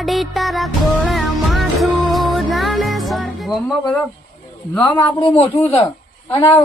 માડી તારા કોળે માથું? જાણે સ્વર્ગ ગામમાં બધા નામ આપણું મોટું છે. અને આ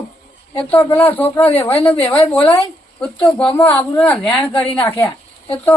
એક તો પેલા છોકરા વેવાય ને વેવાય બોલાય એક તો ગામમાં આપણું રેણ કરી નાખ્યા. એક તો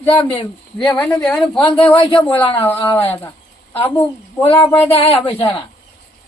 જ્યાં વેવાય ને વેવાય ફોન થયો હોય છે બોલાના આવ્યા હતા. આબુ બોલાવા પડે તો આવ્યા બિચારા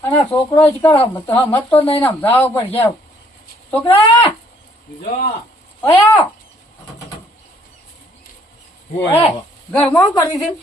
અને છોકરો જ કર હમત તો નહીં ને સમજાવવો પડશે છોકરા! ઓયો એ, ઘરમાં શું કરતી હતી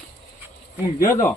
ઊંઘ્યો તો.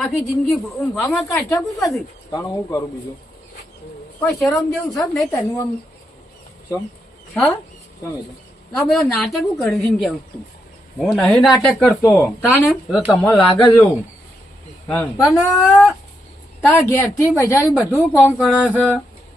આખી જિંદગી ઊંઘવામાં કાઢ્યા કોઈ પછી? તાણે હું કરું બીજું? કોઈ શરમ જેવું છે? નહીં તને આમ. ચમ હા? ચમ એટલે? આ બધા નાટક શું કરી છે કેવું. તું હું નહીં નાટક કરતો. તાને તો તમને લાગે છે એવું. પણ તારા ઘેરથી પૈસા બધું કોમ કરે છે.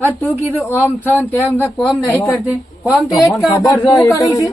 આ તું કીધું ઓમ છે ને તેમ છે કોમ નહીં કરતી. કોમ તો એ જ ખબર છે.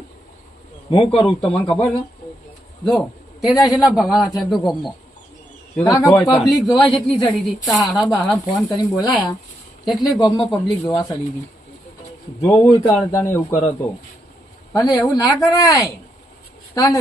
હું કરું તમને ખબર છે? જો તે દાસ એટલા ભગાડા છે તું તાણ. પબ્લિક જોવા જેટલી ચડી હતી. તારા બહારા ફોન કરીને બોલાયા. એટલી ગામમાં પબ્લિક જોવા ચડી હતી. જોવું તાણે તાણે એવું કરે તો. અને એવું ના કરાય. તાને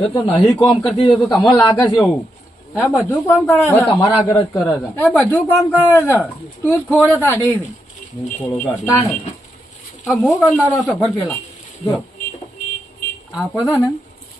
એ તો નહીં કોમ કરતી તો તમને લાગે છે એવું. એ બધું કોમ કરે છે. તમારા આગળ જ કરે છે. એ બધું કામ કરે છે. તું જ ખોડે કાઢી. હું ખોડો કાઢી. આ હું કરનારો સફર પેલા. જો. આપો છે ને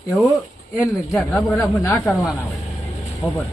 એવું એ ઝઘડા બગડા અમે ના કરવાના હોય. ખબર?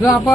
જો આપ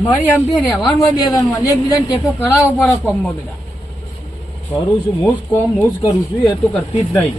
મારી એમપી રહેવાનું હોય બે જણ હોય એકબીજાને ટેકો કરાવવો પડે કોમમાં બધા. કરું છું હું જ કોમ હું જ કરું છું એ તો કરતી જ નહીં.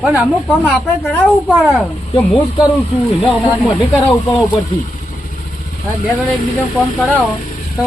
પણ અમુક કામ આપણે કરાવવું પડે. કે હું જ કરું છું એને અમુક મને કરાવવું પડે ઉપરથી. બે જણ એકબીજા કોમ કરાવો તો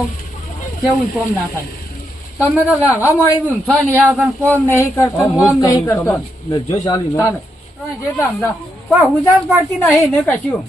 કેવું કોમ ના થાય? તમે તો લાવા મળી ગયું છો ને યાર કોમ નહીં કરતો કોમ નહીં કરું. કરતો. જો ચાલી. પણ હુજાર પડતી નહીં ને કશું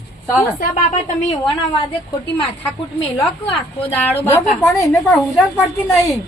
બાપા તમે એવાના વાદે ખોટી માથાકૂટ મેલો કે આખો દાડો બાપુ? પણ એને પણ હુજાર પડતી નહીં.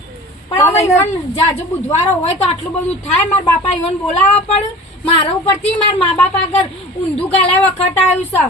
પણ હવે ઈવન જાજો બુધવારો હોય તો આટલું બધું થાય મારા બાપા ઈવન બોલાવવા પડે. મારા ઉપરથી મારા મા બાપ આગળ ઊંધું ગાલા વખત આવ્યું છે.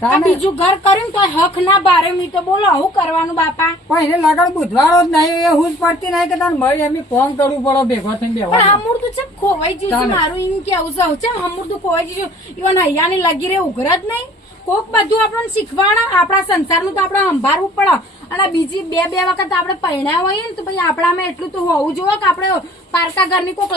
બીજું ઘર કર્યું તો હક ના બારે મી તો બોલો હું કરવાનું બાપા? પણ એને લગન બુધવારો જ નહીં એ હુજ પડતી નહીં કે તને મળી એમ ફોન કરવું પડો ભેગો થઈને પણ બેહવાનું. હમુરતું છે ખોવાઈ ગયું મારું એમ કેવું છે? છે હમુરતું ખોવાઈ ગયું ઈવન હૈયાની લગી રે ઉઘર જ નહીં. કોક બધું આપણને શીખવાડા આપણા સંસારનું તો આપણે સંભાળવું પડે. અને બીજી બે બે વખત આપણે પહેણ્યા હોઈએ ને તો પછી આપણામાં એટલું તો હોવું જોઈએ કે આપણે પારકા ઘરની કોક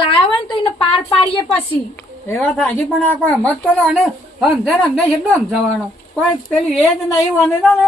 લાયા હોય ને તો એને પાર પાડીએ પછી. એ વાત હજી પણ આ કોઈ હમત કરો અને સમજે ને અમને કેટલો સમજાવવાનો કોઈ પેલું એ જ નહીં વાંધે ને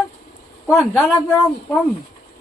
કોઈ સમજાલા પેલો કોમ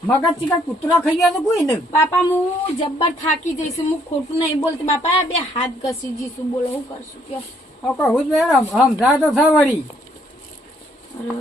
મગજ ચીકા કૂતરા ખાઈ ગયા કોઈ નહીં. બાપા હું જબ્બર થાકી જઈશું. હું ખોટું નહીં બોલતી. બાપા બે હાથ ઘસી જઈશું. બોલો હું કરશું? કે ઓકે કહું જ બેન સમજાય તો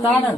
તાણે.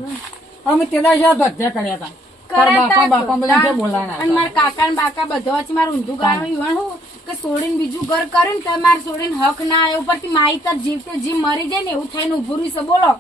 અમે તેના છે ધ્યા કર્યા હતા. બાપા બાપા બધા બોલાના અને મારા કાકા ને બાકા બધા વચ્ચે મારું ઊંધું ગાળું હું કે સોડીને બીજું ઘર કર્યું ને તમારે સોડીને હક ના આવે. ઉપરથી માહિતર જીવતે જીવ મરી જાય ને એવું થઈને ઉભું રહી છે. બોલો.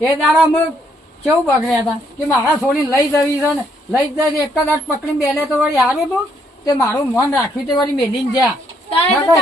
એ દાડા અમે કેવું બગડ્યા હતા? કે મારા સોડીને લઈ જવી છે ને? લઈ જઈને એક જ હાથ પકડીને બેલે તો વળી હારું હતું? તે મારું મન રાખ્યું તે વળી મેલીને જ્યાં તો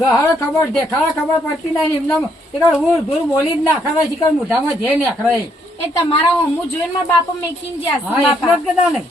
ગહળ ખબર દેખાડા ખબર પડતી નહીં એમના એકવાર હું દૂર બોલી જ નાખરા શીખર મોઢામાં જે નાખરા એ તમારા હું જોઈને મારા બાપા મેકીને જ્યાં એટલે જ કીધા ને.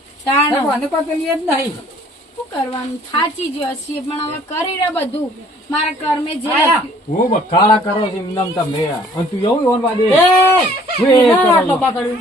કોઈ પેલી જ નહીં. શું કરવાનું? થાચી જ હશે પણ હવે કરી રહ્યા બધું. મારા કર્મે જે હું બખાડા કરો છો એમનામ તમે. અને તું એવું ના.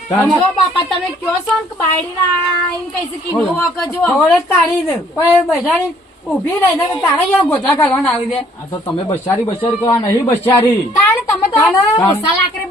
તાણ. જો બાપા તમે કયો છો ને કે બાયડીના એમ કહી શકી નો હક જો જ કાઢી દે પણ બેસાડી ઊભી રહી ને તારે જેવા ગોધા કરવાના આવી દે આ તો તમે બસારી બસારી કરવા નહીં બસારી. તાણ તમે તો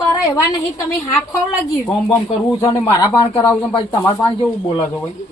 બરો એવા નહીં તમે હાખો લગી કોમ બોમ કરવું છે મારા પાન કરાવું છે પછી તમારા પાન જેવું બોલો છો ભાઈ?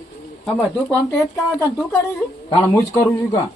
આ બધું કામ તો એ જ કરે છે તું કરે છે? કારણ હું જ કરું છું કા?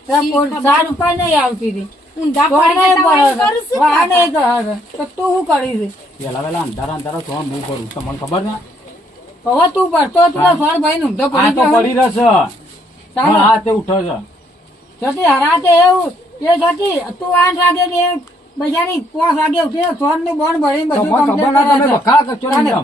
સાર ઉપર નહીં આવતી હતી ઊંધા પડી કરું. તો તું શું કરી છે પેલા પેલા અંધારા અંધારા તો હું કરું તમને ખબર ને હવે તું ભરતો તું સ્વર ભાઈ નું તો આ પડી તો ગયો. પડી રહેશે. હા તે ઉઠો છે. જતી હરાતે એવું. એ જતી તું આઠ વાગે ને એ બજારી પાંચ વાગે ઉઠીને સોનનું બોન ભરી બધું ખબર ના તમે કરશો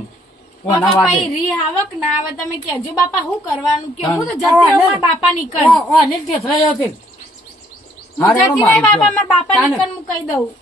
બાપા વાદે. રી આવક ના આવે. તમે કેજો બાપા શું કરવાનું? કે હું તો જતી રહું બાપા નીકળ ઓ- ઓ, અનિલ કેસરાઈ હતી. હું જતી રહી બાપા મારા બાપા નીકળ હું કહી દઉં.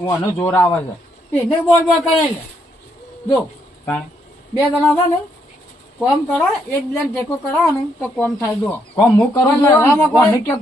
હું આનો જોર આવે છે. એને બોલ બોલ કરે છે. જો બે જણા છે ને કોમ કરો એક ટેકો કરાવો ને તો કોમ થાય જો. કોમ હું કરો?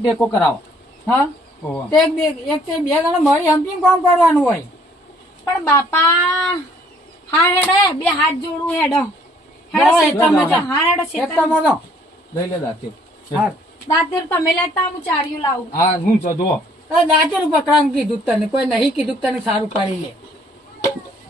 ટેકો કરાવો. હા? એક બે- એક બે જણા મળી હંપીને કોમ કરવાનું હોય. પણ બાપા હા હેડો બે હાથ જોડું હેડો. હેડો જાઓ. જાઓ. હા હેડો એક શેતામાં. લઈ લે દાંતે હા. દાંતેર તમે લેતા હું ચાર્યું લાવું. હા હું જો જો દાંતેરું પકડાનું કીધું તને. કોઈ નહીં કીધું કે તને સારું કરી લે.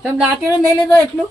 તમે દાંતેરું નહીં લેતો એટલું?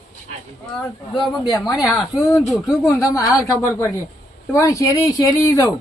જો બેમાને હાસું જૂઠું કોણ તમે હાલ ખબર પડશે તમારી શેરી શેરી દઉં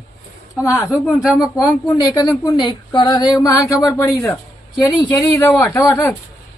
અમે હાસું કોણ તમે કોણ કોણ નહીં કરે કોણ નહીં કરે છે એમાં હાલ ખબર પડી છે. શેરી શેરી દઉં અઠો અઠો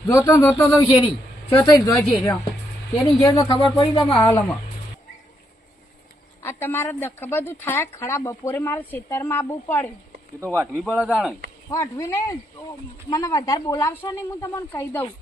જોતો જોતો દઉં શેરી. ચોથે જ જોઈ છે શેરી શેરી તો ખબર પડી તમે હાલમાં. આ તમારા દખ બધું થાય ખરા બપોરે મારે ખેતરમાં આવવું પડે. એ તો વાટવી પડે જાણે. વાટવી નહીં તો મને વધારે બોલાવશો નહીં હું તમને કહી દઉં.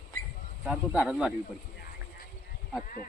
તાર તો તાર જ વાટવી પડશે. આજ તો.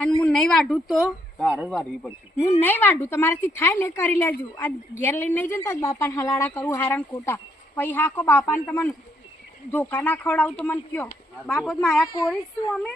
અને હું નહીં વાઢું તો? તાર જ વાટવી પડશે. હું નહીં વાઢું તમારાથી થાય ને કરી લેજો. આ ઘેર લઈને નહીં જઈને તો બાપાને હલાડા કરું હારાન ખોટા. પછી હાકો બાપાને તમને ધોકા ના ખવડાવું તો મને કયો. બાપો મારા કોરી છું અમે.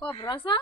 ભરસા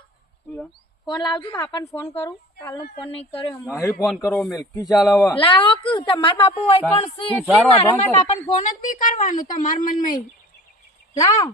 ફોન લાવજો બાપાને ફોન કરું. કાલનો ફોન નહીં કર્યો હમણાં. નહીં ફોન કરો મિલકી ચાલાવા લાવો કે તમાર બાપુ હોય કોણ છે? તું એટલે મારે મારા કર. બાપાને ફોન જ નહીં કરવાનું તમારા મનમાં લાવ.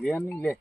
લે નહીં લે.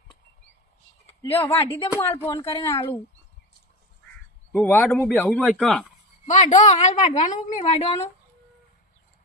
લ્યો વાઢી દે હું હાલ ફોન કરીને હાલું. તું વાડ હું બી આવું છું કાં? વાઢો હાલ વાઢવાનું નહીં વાઢવાનું?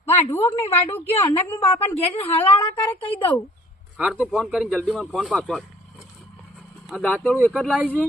વાઢવું કે નહીં વાઢવું કે અનક હું બાપાને ઘેર જઈને કરે કહી દઉં. હાર તું ફોન કરીને જલ્દી મને ફોન પાછો. આ દાંતેડું એક જ લાવી છે?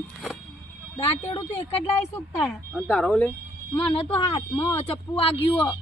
દાંતેડું તો એક જ લાવી શકતા અને તારો લે? મને તો હાથમાં ચપ્પુ વાગ્યું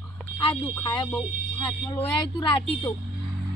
આ દુખાય બહુ. હાથમાં લોહી તું રાતી તો.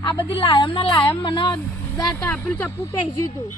આ બધી લાયમ ના લાયમ મને દાંત આપેલું ચપ્પુ પહેર્યું તું.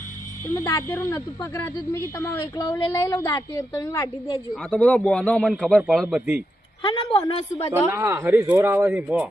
તો મેં દાંતેરું નતું પકડાતું મેં કીધું તમારું એકલો લઈ લઉં દાંતેર તમે વાટી દેજો. આ તો બધો બોનો મને ખબર પડે બધી. હા ના બોનો છું તો ના હરી જોર આવે છે મો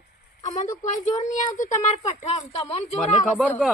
અમને તો કોઈ જોર નહીં આવતું તમારે પઠામ તમને જોર મને ખબર કે?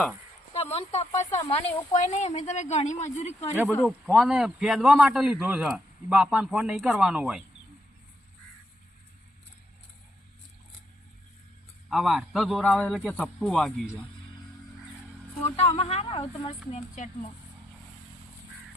તમને તપસ મને એવું કોઈ નહીં અમે તમે ઘણી મજૂરી એ બધું ફોન ફેદવા માટે લીધો છે. ઈ બાપાને ફોન નહીં કરવાનો હોય. આ વાર તો જોર આવે એટલે કે સપ્પુ વાગ્યું છે. ફોટા આમાં હારા આવે તમારા સ્નેપચેટમાં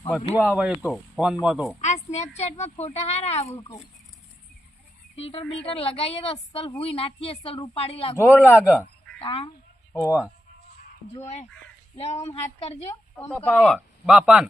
બધું આવે તો તો ફોનમાં તો. આ સ્નેપચેટમાં ફોટા હારા આવું કહું. ફિલ્ટર બિલ્ટર લગાવીએ તો અસલ હુઈ નાથી અસલ રૂપાડી લાગે. જોર લાગે. તા ઓવા જોય લે આમ હાથ કરજો. ઓમ પાવા બાપાન.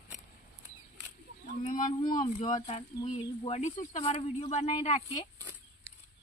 તમે મન હું આમ જો તાર હું એવી બોડી છું તમારો વિડિયો બનાવી રાખે?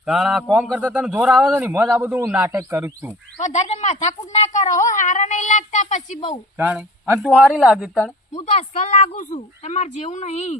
કારણ આ કોમ કરતા તને જોર આવે છે ને મજ આ બધું હું નાટક કરું છું. વધારે તમે માથાકૂટ ના કરો હો હારા નહીં લાગતા પછી બહુ. જાણે અને તું હારી લાગી તને હું તો અસલ લાગુ છું તમારે જેવું નહીં.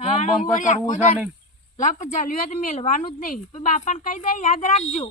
કોમ બોમ કરવું છે નહીં. લપ જલ્યું તો મેલવાનું જ નહીં. તો બાપાને કહી દે યાદ રાખજો.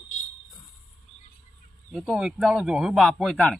એ તો એક દાડો જોયું બાપો તાણે.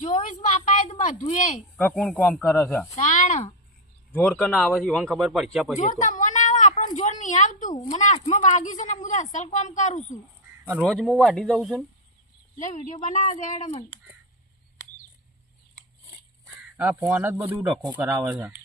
જોઈશ બાપાએ તો બધું એ કકુણ કોમ કરે છે? તાણ. જોર કને આવે છે ઈવન ખબર પડશે પછી જોર તો. તમને આવે આપણને જોર નહીં આવતું. મને હાથમાં વાગ્યું છે ને હું અસલ કોમ કરું છું. અને રોજ હું વાઢી દઉં છું લે એટલે વીડિયો બનાવ દે મને. આ ફોન જ બધું ડખો કરાવે છે.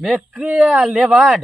મેં કે લેવાડ?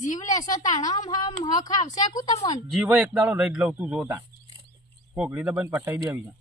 જીવ લેશો તાણ આમ હમ હક આવશે કુ તમને? જીવ એક દાડો લઈ જ લઉં તું જોતા. કોકડી દબાઈને પટાઈ દેવી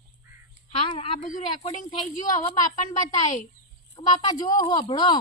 હા આ બધું રેકોર્ડિંગ થઈ ગયું હવે બાપાને બતાય. કે બાપા જો હોભળો.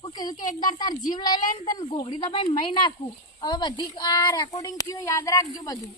હું કીધું કે એકદાર તાર જીવ લઈ લે ને તને ઘોઘડી દબાઈને મહી નાખું. હવે બધી આ રેકોર્ડિંગ થયું યાદ રાખજો બધું.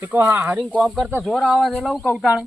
તે કહો હા હરિંગ કોમ કરતા જોર આવે છે એટલે હું કહું તાણે?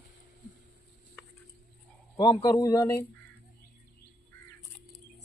કોમ કરવું છે નહીં?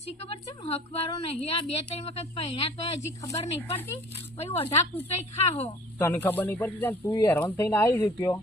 શી ખબર છે? હકવારો નહીં. આ બે ત્રણ વખત પહેણ્યા તો હજી ખબર નહીં પડતી. પછી ઓઢા કૂટાઈ ખાહો. તને ખબર નહીં પડતી ત્યાં તું હેરાન થઈને આવી છે ત્યો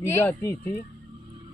બીજા ત્રીસથી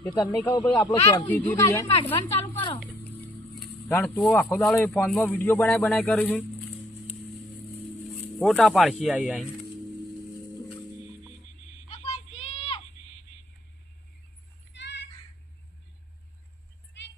તે તને નહીં ખબર ભાઈ આપણો શાંતિથી ઊંધું કાઢવાનું ચાલુ કરો. કારણ તું આખો દાડો એ ફોનમાં વીડિયો બનાવી બનાવી કરી છું. ફોટા પાડશી આવી અહીં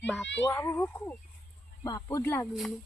બાપુ આવું હુકું? બાપુ જ લાગ્યું ને.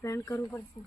ફ્રેન્ડ કરવું પડશે.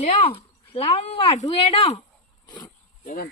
લ્યો લાવ હું વાઢું એડો.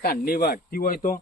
તન્ની વાટતી હોય તો.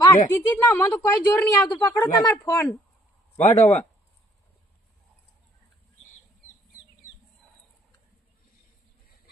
વાઢતી હતી ના મને તો કોઈ જોર નહીં આવતું. પકડો. તમારો ફોન. હવે.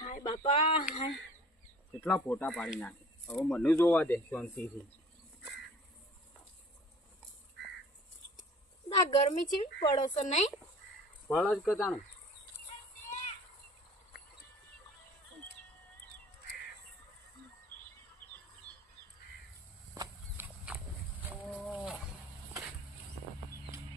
હાય બાપા હાય. કેટલા ફોટા પાડી નાખે. હવે મને જોવા દે શાંતિથી. આ ગરમી છે પડો છે નહીં? પડો જ કતાણું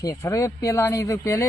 કેસરે પેલાની તો પેલે.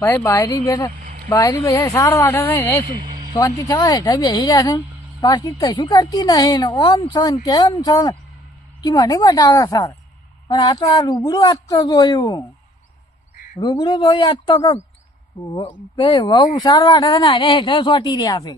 ભાઈ બાયરી બેઠા બાયરી બેઠા સાર વાટે નહીં શાંતિ થવા હેઠા બેસી રહ્યા છે. બાકી કશું કરતી નહીં ઓમ છન તેમ છન કે મને બતાવે સર? પણ આ તો આ રૂબરૂ આજ તો જોયું. રૂબરૂ જોયું આજ તો કે વહુ સાર છે ને અરે હેઠળ સોટી રહ્યા છે.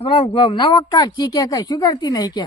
પેલા ગમના વખત કાઢી કે કશું કરતી નહીં કે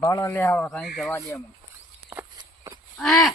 ભાડો લે આવો કઈ જવા દે હું? આ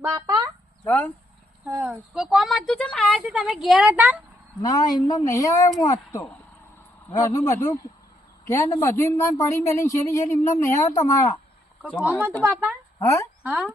બાપા કોઈ કોમ હતું છે? આયા છે તમે ઘેર હતા ના? એમને નહીં આવે હું આજ તો. હજુ બધું કે બધું એમને પડી મેલી શેરી શેરી એમને નહીં આવે તમારા. કોઈ કોમ હતું બાપા? હા? હા?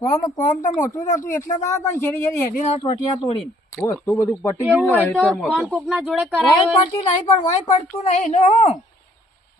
કોમ કોમ તો મોટું તો હતું એટલે તો પણ શેરી શેરી હેડી ના ટોટિયા તોડીને. ઓ તો બધું પટી ગયું હોય તો હેતરમાં કોકના જોડે કરાયો નહીં પણ વાય પડતું નહીં ને.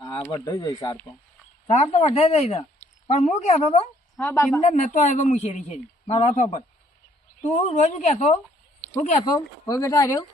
આ વઢાઈ જાય સાર તો. સાર તો વધે જઈ છે. પણ હું કહેતો તો હા બાપા. એમને નતો આવ્યો હું શેરી શેરી. મારો હાથો પર. તું રોજ કહેતો શું કહેતો? કોઈ બેટા આવ્યો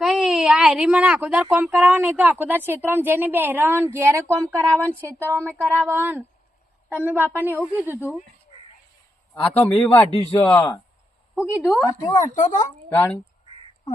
કઈ આ હેરી મને આખો દાર કોમ કરાવવા નહીં તો આખો દાર ક્ષેત્રમાં જઈને બેહરન ઘેરે કોમ કરાવન ક્ષેત્રમાં કરાવન તમે બાપાને એવું કીધું તું? આ તો મેં વાઢ્યું છે. શું કીધું? આ તું વાંચતો તો? જાણી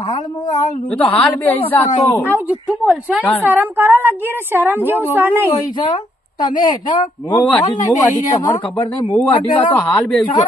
હાલ મુ હાલ એ તો હાલ બે હિસા તો. આવ જુઠ્ઠું બોલશો ને? શરમ કરો લગી રે શરમ જેવું છે? નહીં તમે હેઠો મો વાઢી મો વાઢી તમને ખબર નહીં. મો વાઢી તો હાલ બે હિસા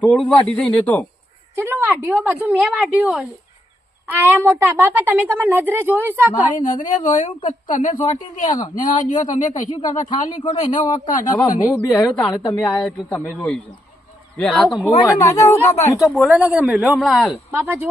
થોડું જ વાઢી જઈને તો. કેટલું વાઢ્યું? બધું મેં વાઢ્યું. આયા મોટા બાપા તમે તમારા નજરે જોયું છે મારી નજરે જોયું કે તમે સોટી ગયા છો. ને આ જો તમે કશું કરતા ખાલી ખોટો એને વોક કાઢો હવે હું બે આવ્યો તાણે તમે આયા એટલે તમે જોયું છે. વેલા તો હું તું તો બોલે ને કે મેલ્યો હમણાં હાલ. બાપા જો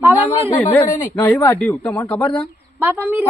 બાપા મેં- નહીં. નહીં વાઢ્યું. તમને ખબર છે? બાપા મી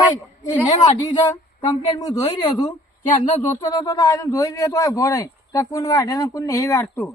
એને વાઢ્યું છે. કમ્પ્લેટ હું જોઈ રહ્યો છું. કે અંદર જોતો જોતો તો આજે જોઈ રહ્યો તો ઘોડે. કે કોણ વાઢે ને કુન નહીં વાઢતું.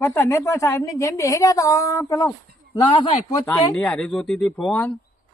પણ તમે તો સાહેબની જેમ બેસી રહ્યા તો પેલો લા સાહેબ પોતે? તાંડી હારી જોતી હતી ફોન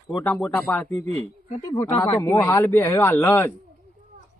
ફોટા બોટા પાડતી હતી. કેટલી ફોટા તો પાડતી મો. હાલ બે હે આ લજ.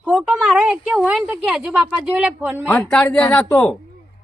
ફોટો મારો એક કે હોય ને તો કેજો બાપા જોઈ લે ફોનમાં અંતાડી દે જાતો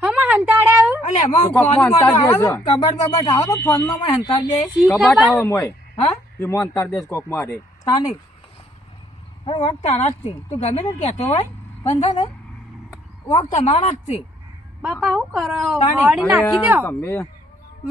હમણાં હંતાડે આવ્યું અલે મો ફોન તો કબાટ બબાટ આવે તો ફોનમાં માં હંતાડી દે. કબાટ આવે મોય હા? એ મો અંતાડી દે કોક મારે તાની. અરે વોક તારા જ તું ગમે તે કેતો હોય પણ છે ને વોક તમારા જ છે. બાપા હું કરો. નાખી દો. તમે.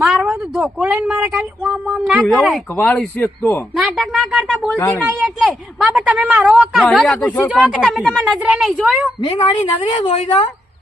મારવા તો ધોકો લઈને મારે ખાલી ઓમ ઓમ ના કરે. કરાય એવું ખવાડી છે તો. નાટક ના કરતા બોલતી નહીં એટલે. બાબા તમે મારો ના, કાઢો તો તો પૂછી જો કે તમે કરતી? નજરે નહીં જોયું? મે મારી નજરે જોઈ છે.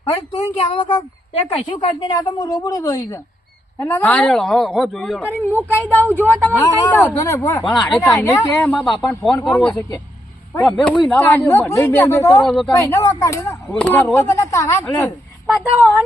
અરે તું કહેતો કા એ કશું કરતી આ તો હું રૂબરૂ જોઈ જો જો ને, કે બાપાને ફોન કરવો છે કે? ના. ને. બધા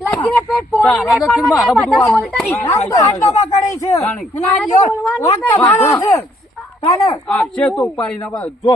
લગીને પેટ પોણી તારા તો નહીં કેમ મારા બધા બોલતા નહીં. આ- આમ તો આટલામાં કરે છે. તાણી. અને આ તારે જો, તો બોલવાનું વોક જ નહીં. તમારો છે. તાને, આ છે તો ઉપાડી ના જો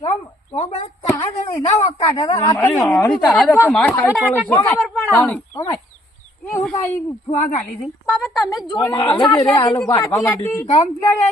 ઓમ, ઓમ બધા તારા જ નહીં, ના વોક કાઢે છે. આ તો મારી મેં હારી તારા દેખો માર ખાવી પડે છે ખબર ઓમાય, એ હું ફુવા ગાલી છે. બાપા તમે લો. જે રે, માંડી.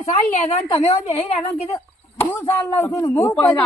સાલ તમે બેહી કીધું હું સાલ લઉં છું હું ઉપાડી.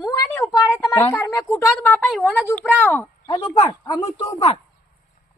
હું આની ઉપાડે તમારા ઘર મેં કૂટો તો બાપા ઈવોને જ ઉપરાવો આ તું ઉપર અમુક તું ઉપર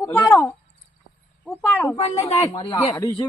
ઉપાડો. ઉપાડો. ઉપર લઈ જાય. મારી આડી છે.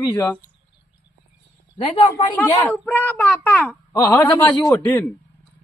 લઈ જાઓ ઉપાડી. ગયા ઉપરા બાપા. ઓ હા સમાજી ઓઢીન.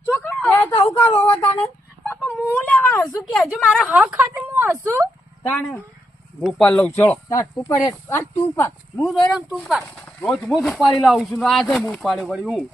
છોકરા એ તો હું કામ હોવા તાને બાપા હું લેવા હસું કે? હજુ મારા હક હતો હું હસું? તાને હું ઉપાડ લઉં ચલો. તાર ઉપર આ તું ઉપાડ. હું જોઈ રહ્યો તું ઉપાડ. રોજ હું જ ઉપાડી લાવું છું આજે હું ઉપાડ્યો વળી હું.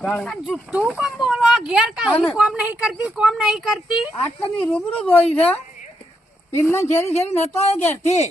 જુઠ્ઠું કોમ બોલો? ઘેર કાંઈ કોમ નહીં કરતી કોમ નહીં કરતી. મેં રૂબરૂ જોઈ છે. એમને નતો આવ્યો ઘેરથી.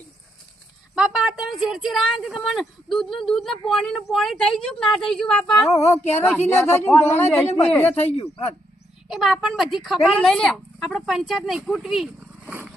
બાપા તમે ચીરચીર આવ્યા ને તમને દૂધનું દૂધ ને પાણીનું પોણી થઈ ગયું ના થઈ ગયું બાપા? કેરોસીન થઈ ગયું ગોળા થઈ ગયું બધું થઈ ગયું હા. એ બાપાને બધી ખબર લઈ લે. આપણે પંચાયત નહીં કૂટવી.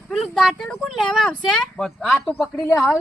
પેલું દાંતેડું કોણ લેવા આવશે? આ તો પકડી લે હાલ.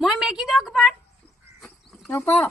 મોય મેકી દો કે પણ? તો પાડો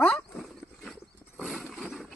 હા?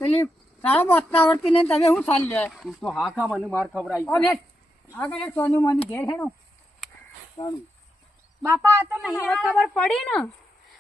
પેલી તારા બોતતા આવડતી નહીં તમે હું સાલ લે તું તો હાખા મને માર ખવડાવી. ઓ બેટ આગળ એક સોનું મને ઘેર હેડો. બાપા આ તો નહીં ખબર પડી ને.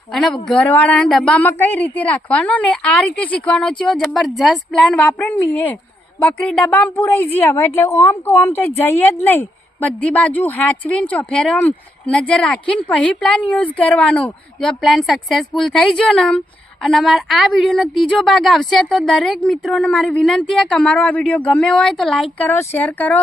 અને ઘરવાળાના ડબ્બામાં કઈ રીતે રાખવાનો ને? આ રીતે શીખવાનો છે જબરજસ્ત પ્લાન વાપરે ને મીએ. બકરી ડબ્બામાં પૂરાઈ જઈ હવે એટલે ઓમ કો ઓમ તો જઈએ જ નહીં. બધી બાજુ હાચવીને ચોફેર આમ નજર રાખીને પછી પ્લાન યુઝ કરવાનો. જો પ્લાન સક્સેસફુલ થઈ ગયો ને આમ અને અમારા આ વિડીયોનો ત્રીજો ભાગ આવશે, તો દરેક મિત્રોને મારી વિનંતી છે કે અમારો આ વીડિયો ગમે હોય તો લાઇક કરો શેર કરો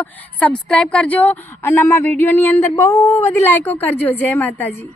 સબસ્ક્રાઈબ કરજો અને અમારા વિડીયોની અંદર બહુ બધી લાઇકો કરજો. જય માતાજી.